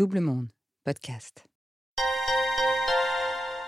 Double Monde, podcast.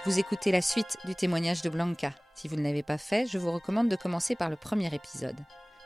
Vous écoutez la suite du témoignage de Blanca. Si vous ne l'avez pas fait, je vous recommande de commencer par le premier épisode.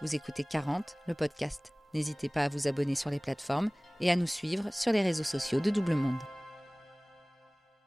Vous écoutez 40, le podcast. N'hésitez pas à vous abonner sur les plateformes et à nous suivre sur les réseaux sociaux de Double Monde.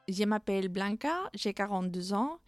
Je m'appelle Blanca, j'ai 42 ans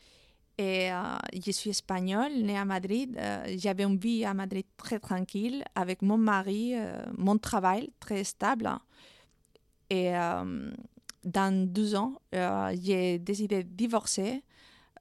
et euh, je suis espagnole, née à Madrid. Euh, J'avais une vie à Madrid très tranquille avec mon mari, euh, mon travail très stable. Et euh, dans deux ans, euh, j'ai décidé de divorcer.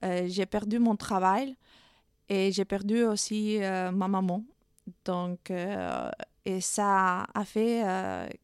Euh, j'ai perdu mon travail et j'ai perdu aussi ma maman. Donc, et ça a fait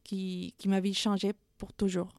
qui, qui ma vie changé pour toujours.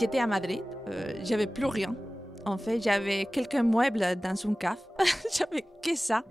J'étais à Madrid, euh, j'avais plus rien. En fait, j'avais quelques meubles dans une cave. j'avais que ça,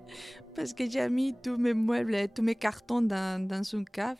parce que j'ai mis tous mes meubles, tous mes cartons dans, dans une cave.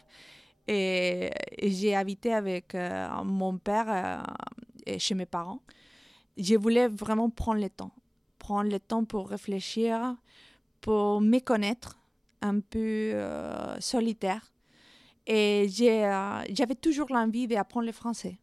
Et, et j'ai habité avec euh, mon père euh, et chez mes parents. Je voulais vraiment prendre le temps. Prendre le temps pour réfléchir, pour me connaître, un peu euh, solitaire. Et j'avais toujours l'envie d'apprendre le français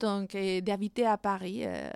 donc euh, d'habiter à Paris. euh.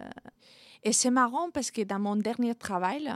Et c'est marrant parce que dans mon dernier travail,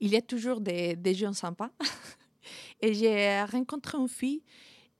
il y a toujours des, des gens sympas. et j'ai rencontré une fille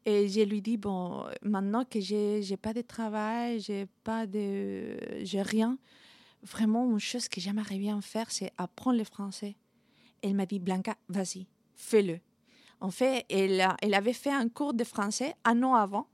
et je lui dis bon, maintenant que j'ai j'ai pas de travail, j'ai pas de j'ai rien, vraiment une chose que j'aimerais bien faire, c'est apprendre le français. Elle m'a dit Blanca, vas-y, fais-le. En fait, elle, elle avait fait un cours de français un an avant.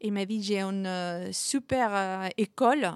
Il m'a dit, j'ai une euh, super euh, école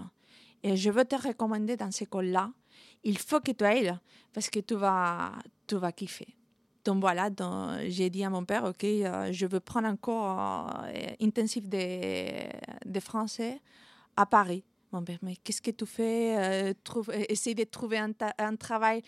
et je veux te recommander dans cette école-là. Il faut que tu ailles parce que tu vas, tu vas kiffer. Donc voilà, donc, j'ai dit à mon père, OK, euh, je veux prendre un cours intensif de, de français à Paris. Mon père, mais qu'est-ce que tu fais euh, de trouver un, un travail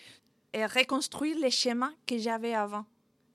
et reconstruire les schémas que j'avais avant.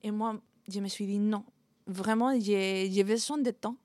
Et moi, je me suis dit, non, vraiment, j'ai j'ai besoin de temps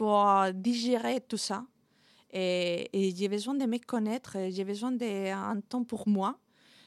pour euh, digérer tout ça. Et, j'ai besoin de me connaître, j'ai besoin d'un temps pour moi.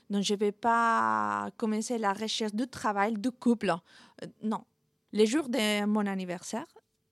Donc, je ne vais pas commencer la recherche du travail, du couple. Euh, non. Les jours de mon anniversaire,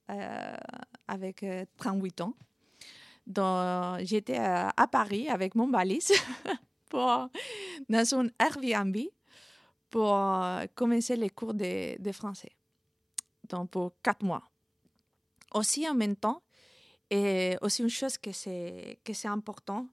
euh, avec euh, 38 ans, donc, j'étais euh, à Paris avec mon valise pour, dans un Airbnb pour euh, commencer les cours de, de français. Donc, pour quatre mois aussi en même temps, et aussi une chose que c'est, que c'est important,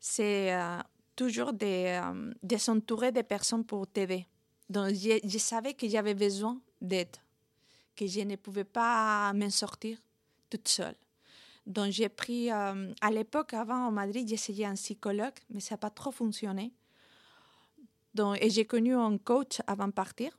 c'est toujours de, euh, de s'entourer de personnes pour t'aider. Donc, je, savais que j'avais besoin d'aide, que je ne pouvais pas m'en sortir toute seule. Donc, j'ai pris, euh, à l'époque, avant, en Madrid, j'essayais un psychologue, mais ça n'a pas trop fonctionné. Donc, et j'ai connu un coach avant de partir.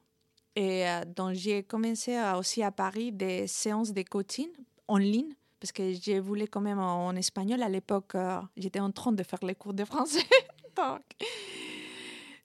Et euh, donc, j'ai commencé à- aussi à Paris des séances de coaching en ligne, parce que je voulais quand même en, espagnol. À l'époque, euh, j'étais en train de faire les cours de français. donc,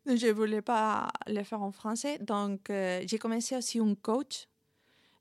je ne voulais pas les faire en français. Donc, euh, j'ai commencé aussi un coach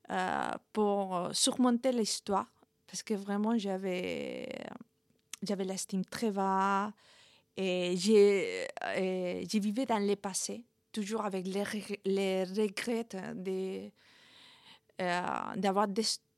euh, pour euh, surmonter l'histoire, parce que vraiment, j'avais, j'avais l'estime très bas. Et j'ai, je vivais dans le passé, toujours avec les, reg- les regrets de, euh, d'avoir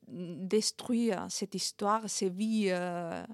détruit euh, cette histoire, cette vie euh,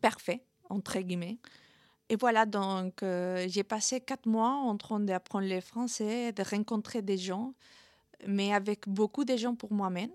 parfaite, entre guillemets. Et voilà, donc euh, j'ai passé quatre mois en train d'apprendre le français, de rencontrer des gens, mais avec beaucoup de gens pour moi-même.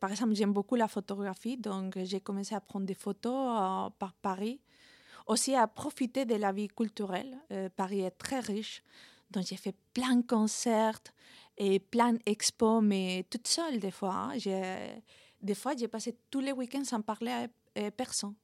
Par exemple, j'aime beaucoup la photographie, donc j'ai commencé à prendre des photos par Paris aussi à profiter de la vie culturelle. Paris est très riche, donc j'ai fait plein de concerts et plein d'expos, mais toute seule des fois. hein. Des fois, j'ai passé tous les week-ends sans parler à personne.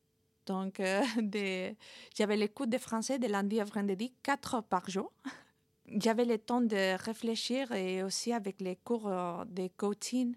Donc, euh, des- j'avais les cours de français de lundi à vendredi, quatre heures par jour. J'avais le temps de réfléchir et aussi avec les cours euh, de coaching,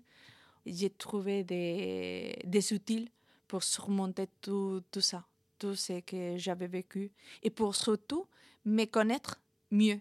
j'ai trouvé des, des outils pour surmonter tout, tout ça tout ce que j'avais vécu et pour surtout me connaître mieux,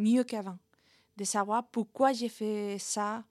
mieux qu'avant, de savoir pourquoi j'ai fait ça,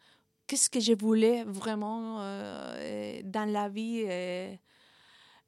qu'est-ce que je voulais vraiment euh, dans la vie, et,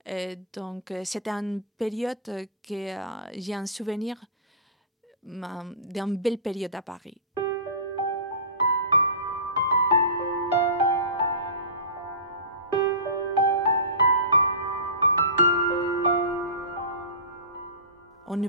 Et donc, c'était une période que j'ai un souvenir d'une belle période à Paris.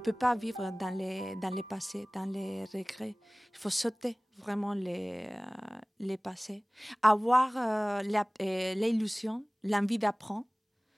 Peut pas vivre dans les, dans les passés, dans les regrets. Il faut sauter vraiment les, euh, les passés. Avoir euh, euh, l'illusion, l'envie d'apprendre.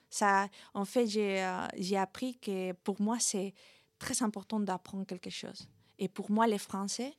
Ça, en fait, j'ai appris que pour moi, c'est très important d'apprendre quelque chose. Et pour moi, les Français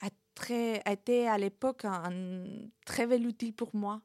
a, très, a été à l'époque un, très bel outil pour moi.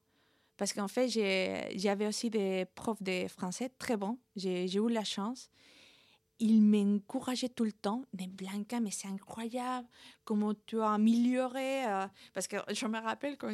Parce qu'en fait, j'avais aussi des profs de français très bons. J'ai eu la chance il m'encourageait tout le temps. Mais Blanca, mais c'est incroyable, comment tu as amélioré. Euh, parce que je me rappelle quand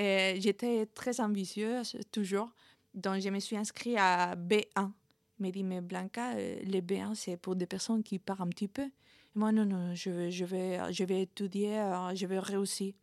euh, j'étais très ambitieuse, toujours. Donc, je me suis inscrite à B1. Il m'a dit, mais Blanca, euh, le B1, c'est pour des personnes qui parlent un petit peu. moi, non, non, je vais, je vais, je vais étudier, je vais réussir.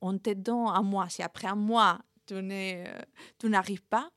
On t'aide à moi. Si après un mois, tu n'arrives pas,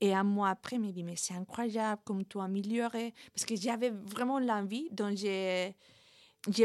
et un mois après, il me dit, mais c'est incroyable comme tu as amélioré. Parce que j'avais vraiment l'envie, donc j'ai,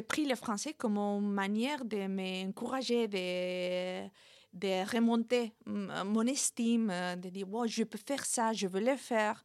pris le français comme une manière de m'encourager, de, de remonter mon estime, de dire, wow, je peux faire ça, je veux le faire.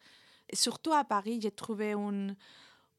Et surtout à Paris, j'ai trouvé une,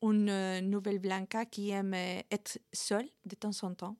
une nouvelle Blanca qui aime être seule de temps en temps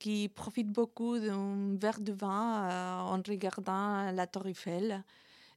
qui profite beaucoup d'un verre de vin euh, en regardant la Tour Eiffel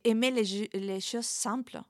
aimer les, choses simples,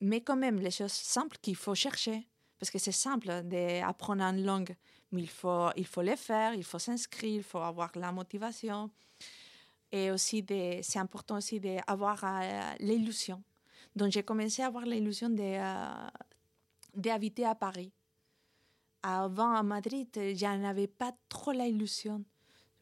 mais quand même les choses simples qu'il faut chercher. Parce que c'est simple d'apprendre une langue, mais il faut, il faut les faire, il faut s'inscrire, il faut avoir la motivation. Et aussi, c'est important aussi d'avoir euh, l'illusion. Donc, j'ai commencé à avoir l'illusion d'habiter euh, à Paris. Avant, à Madrid, je n'avais pas trop l'illusion.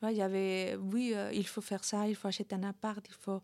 Il y avait, oui, euh, il faut faire ça, il faut acheter un appart, il faut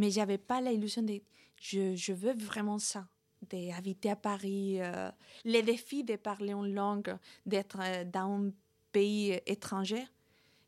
mais j'avais pas l'illusion de je, je, veux vraiment ça d'habiter à Paris, euh, les défis de parler une langue, d'être euh, dans un pays étranger,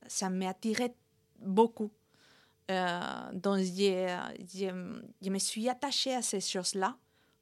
ça m'attirait beaucoup. Euh, donc, je, me suis attachée à ces choses-là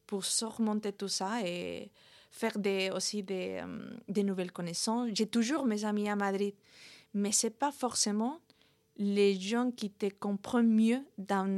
pour surmonter tout ça et faire des, aussi des, des nouvelles connaissances. J'ai toujours mes amis à Madrid, mais c'est pas forcément les gens qui te comprennent mieux dans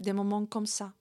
des moments comme ça.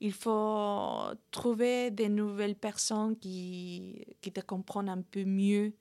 Il faut trouver des nouvelles personnes qui, qui te comprennent un peu mieux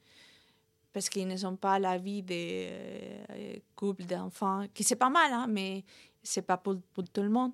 parce qu'ils ne sont pas la vie des euh, couples d'enfants, qui c'est pas mal, hein, mais c'est pas pour, pour, tout le monde.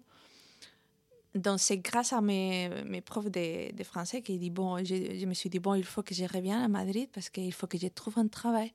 Donc c'est grâce à mes, mes profs de, français que dit, bon, je, je, me suis dit, bon, il faut que je revienne à Madrid parce qu'il faut que je trouve un travail.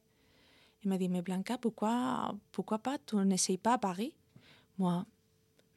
Il m'a dit, mais Blanca, pourquoi, pourquoi pas, tu n'essayes pas à Paris? Moi,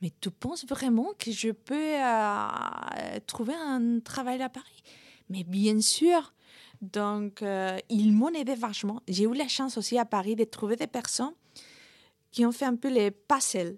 mais tu penses vraiment que je peux euh, trouver un travail à Paris? Mais bien sûr. Donc, euh, ils m'ont aidé vachement. J'ai eu la chance aussi à Paris de trouver des personnes qui ont fait un peu les puzzles,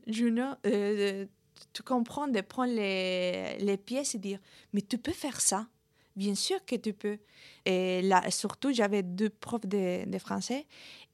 tu comprends, de prendre les, les pièces et dire, mais tu peux faire ça? Bien sûr que tu peux. Et là, surtout, j'avais deux profs de, français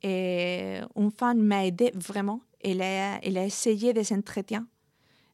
et une femme m'a aidé vraiment. Elle a, essayé des entretiens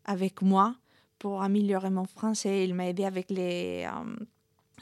avec moi pour améliorer mon français. Elle m'a aidé avec les, euh,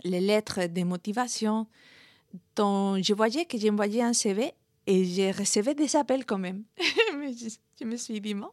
les lettres de motivation. Donc, je voyais que j'envoyais un CV et j'ai reçu des appels quand même. Je, me suis dit, bon,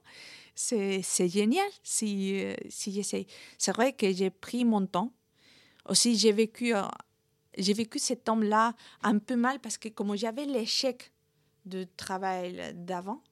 c'est génial si, euh, si j'essaye. C'est vrai que j'ai pris mon temps aussi, j'ai vécu, euh, j'ai vécu cet homme-là un peu mal parce que comme j'avais l'échec du travail d'avant,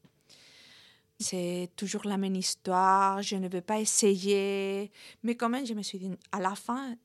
c'est toujours la même histoire, je ne veux pas essayer. Mais quand même, je me suis dit, à la fin,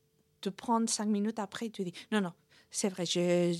de prendre cinq minutes après, tu dis, non, non, c'est vrai, je,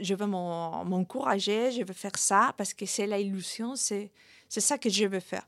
je, veux m'encourager, je veux faire ça parce que c'est l'illusion, c'est, c'est ça que je veux faire.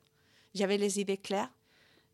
J'avais les idées claires,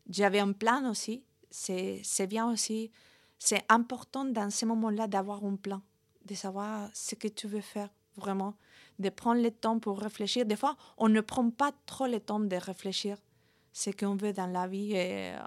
j'avais un plan aussi, c'est, c'est bien aussi c'est important dans ces moments-là d'avoir un plan, de savoir ce que tu veux faire vraiment, de prendre le temps pour réfléchir. Des fois, on ne prend pas trop le temps de réfléchir ce qu'on veut dans la vie et euh,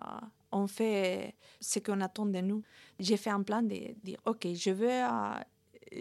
on fait ce qu'on attend de nous. J'ai fait un plan de dire, OK, je veux, euh,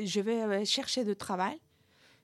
je vais euh, chercher du travail.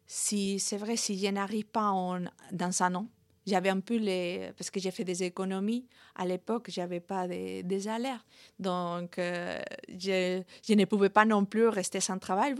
Si c'est vrai, si je n'arrive pas dans un an, J'avais un peu les. Parce que j'ai fait des économies. À l'époque, je n'avais pas des, des salaires. Donc, euh, je, ne pouvais pas non plus rester sans travail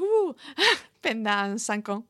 pendant cinq ans.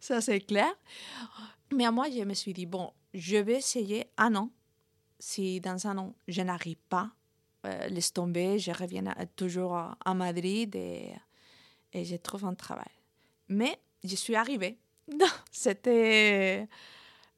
Ça, c'est clair. Mais à moi, je me suis dit, bon, je vais essayer un an. Si dans un an, je n'arrive pas, euh, laisse tomber, je reviens toujours à, Madrid et, et je trouve un travail. Mais je suis arrivée. C'était euh,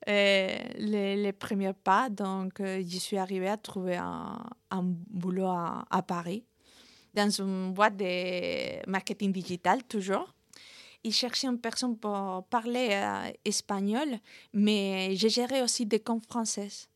les, les, premiers pas. Donc, euh, je suis arrivée à trouver un, un boulot à, Paris, dans une boîte de marketing digital, toujours. Ils cherchaient une personne pour parler euh, espagnol, mais j'ai géré aussi des comptes françaises.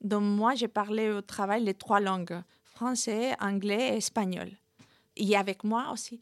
Donc, moi, j'ai parlé au travail les trois langues, français, anglais et espagnol. Et avec moi aussi.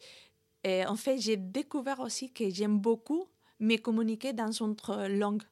Et en fait, j'ai découvert aussi que j'aime beaucoup me communiquer dans une autre langue.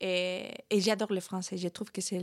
Et, j'adore le français. Je trouve que c'est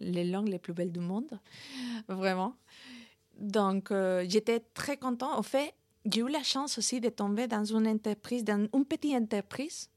les langues les plus belles du monde, vraiment. Donc, euh, j'étais très contente. En fait, j'ai eu la chance aussi de tomber dans une entreprise, dans une petite entreprise,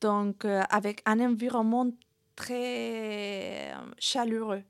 donc euh, avec un environnement très chaleureux.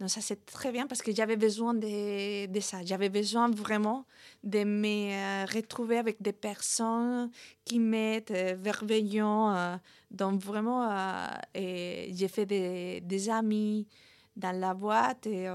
Donc ça, c'est très bien parce que j'avais besoin de, de ça. J'avais besoin vraiment de me euh, retrouver avec des personnes qui m'aident, euh. Euh, donc vraiment, euh, j'ai fait des, amis dans la boîte et,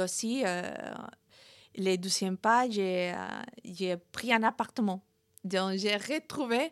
aussi, les deuxième pas, j'ai pris un appartement. Donc j'ai retrouvé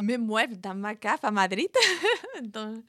mes meubles dans ma cave à Madrid. donc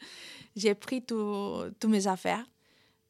j'ai pris toutes mes affaires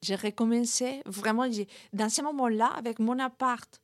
j'ai recommencé vraiment dans ce moment-là avec mon appart.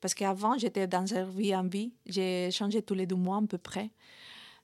Parce qu'avant, j'étais dans un Airbnb. J'ai changé tous les deux mois à peu près.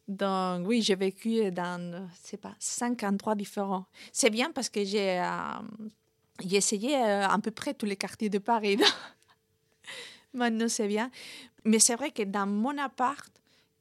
Donc, oui, j'ai vécu dans, je pas, cinq endroits différents. C'est bien parce que j'ai euh, essayé euh, à peu près tous les quartiers de Paris. Maintenant, c'est bien. Mais c'est vrai que dans mon appart,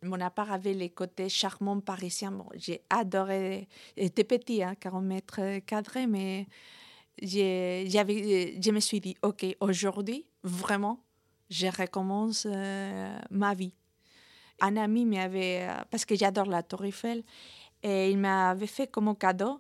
mon appart avait les côtés charmants parisiens. Bon, j'ai adoré. C'était petit, hein, 40 mètres carrés, mais je me suis dit, OK, aujourd'hui, vraiment, je recommence euh, ma vie. Un ami m'avait, parce que j'adore la Tour Eiffel, et il m'avait fait comme cadeau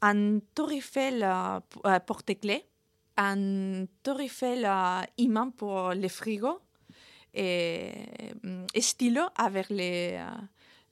un Tour Eiffel euh, porte-clés, un Tour Eiffel euh, imant pour les frigos, et, et stylo avec les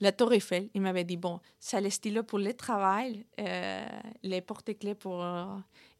la Tour Eiffel. Il m'avait dit, bon, c'est le stylo pour le travail, euh, les porte-clés pour, euh,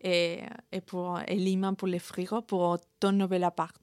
et, et, pour, et l'imam pour les frigos pour ton nouvel appart.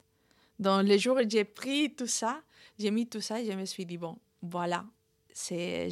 Donc, le jour où j'ai pris tout ça, j'ai mis tout ça et je me suis dit, bon, voilà, j'ai,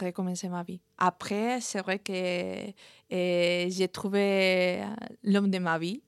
recommencé ma vie. Après, c'est vrai que j'ai trouvé l'homme de ma vie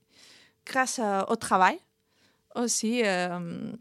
grâce au travail aussi. Euh,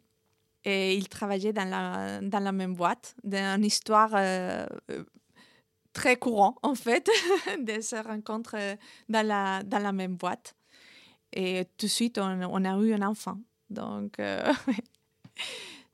et il travaillait dans la, dans la même boîte, dans une histoire euh, très courante, en fait, de se rencontrer dans la, dans la même boîte. Et tout de suite, on, a eu un enfant. Donc, euh,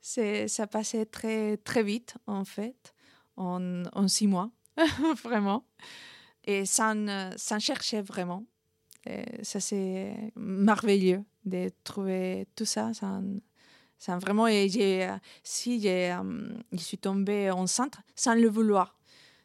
ça passait très, très vite, en fait, en, six mois, vraiment. Et sans, sans chercher vraiment. Et ça, c'est merveilleux de trouver tout ça c'est vraiment, j'ai, si euh, je suis tombée enceinte sans le vouloir.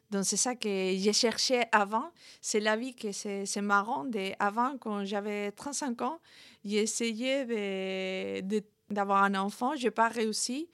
Donc c'est ça que j'ai cherché avant. C'est la vie que c'est, marrant. De, avant, quand j'avais 35 ans, j'ai essayé d'avoir un enfant. Je n'ai pas réussi.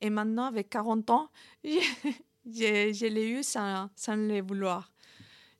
Et maintenant, avec 40 ans, je, je, je l'ai eu sans, sans le vouloir.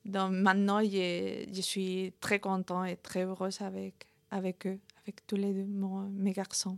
Donc maintenant, je, je suis très contente et très heureuse avec, avec eux, avec tous les deux, mes garçons.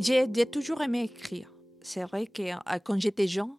J'ai toujours aimé écrire. C'est vrai que euh, quand j'étais jeune,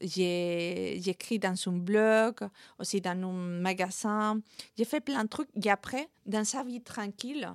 j'ai écrit dans un blog, aussi dans un magasin. J'ai fait plein de trucs. Et après, dans sa vie tranquille,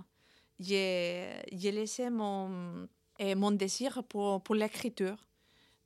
j'ai laissé mon, mon désir pour, pour l'écriture.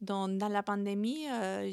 Dans, dans la pandémie, euh,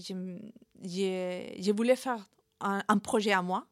j'ai voulu faire un, un, projet à moi,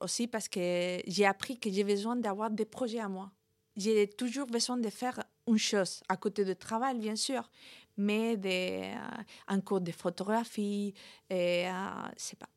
aussi parce que j'ai appris que j'ai besoin d'avoir des projets à moi. j'ai toujours besoin de faire une chose, à côté du travail, bien sûr, mais de, un cours de photographie, et, c'est pas,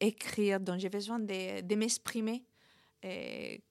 écrire, donc j'ai besoin de, de m'exprimer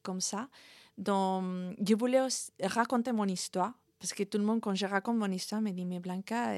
comme ça. Donc, je voulais raconter mon histoire, parce que tout le monde, quand je raconte mon histoire, me dit, mais Blanca,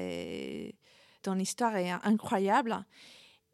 ton histoire est incroyable.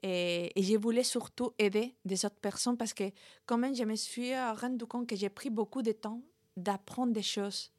Et, je voulais surtout aider des autres personnes parce que quand même, je me suis rendu compte que j'ai pris beaucoup de temps d'apprendre des choses.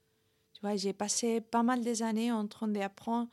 Tu vois, j'ai passé pas mal des années en train d'apprendre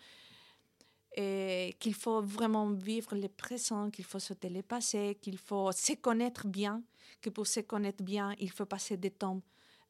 qu'il faut vraiment vivre le présent, qu'il faut sauter le passé, qu'il faut se connaître bien, que pour se connaître bien, il faut passer des temps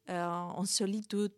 euh, en solitude.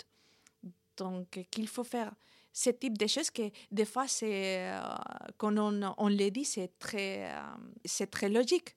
Donc, qu'il faut faire ce type de choses que des fois, c'est, euh, quand on, on le dit, c'est très, euh, c'est très logique.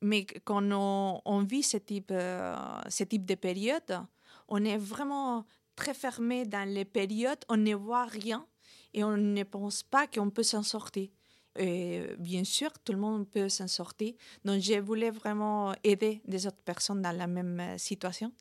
Mais quand on, on vit ce type, ce type de période, on est vraiment très fermé dans les périodes, on ne voit rien et on ne pense pas qu'on peut s'en sortir. Et bien sûr, tout le monde peut s'en sortir. Donc, je voulais vraiment aider des autres personnes dans la même situation.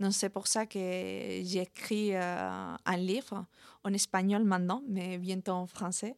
Donc c'est pour ça que j'ai écrit euh, un livre en espagnol maintenant, mais bientôt en français,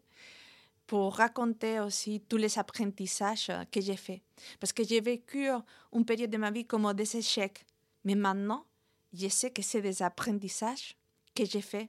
pour raconter aussi tous les apprentissages que j'ai faits. Parce que j'ai vécu une période de ma vie comme des échecs, mais maintenant, je sais que c'est des apprentissages que j'ai faits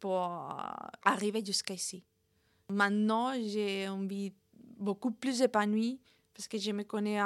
pour arriver jusqu'à ici. Maintenant, j'ai une vie beaucoup plus épanouie parce que je me connais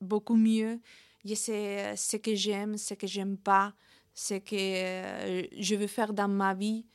beaucoup mieux je sais ce que j'aime, ce que j'aime pas, ce que euh, je veux faire dans ma vie,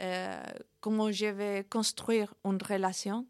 euh, comment je vais construire une relation.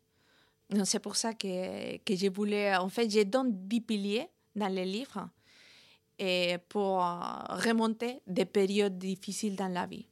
C'est pour ça que, que je voulais, en fait, j'ai donné 10 piliers dans les livres et pour remonter des périodes difficiles dans la vie.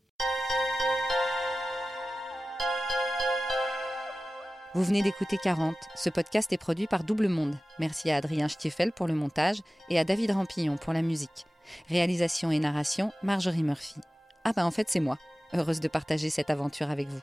Vous venez d'écouter 40. Ce podcast est produit par Double Monde. Merci à Adrien Stiefel pour le montage et à David Rampillon pour la musique. Réalisation et narration, Marjorie Murphy. Ah bah en fait c'est moi. Heureuse de partager cette aventure avec vous.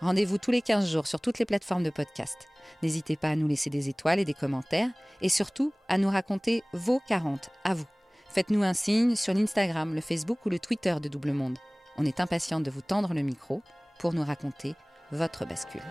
Rendez-vous tous les 15 jours sur toutes les plateformes de podcast. N'hésitez pas à nous laisser des étoiles et des commentaires et surtout à nous raconter vos 40 à vous. Faites-nous un signe sur l'Instagram, le Facebook ou le Twitter de Double Monde. On est impatient de vous tendre le micro pour nous raconter votre bascule.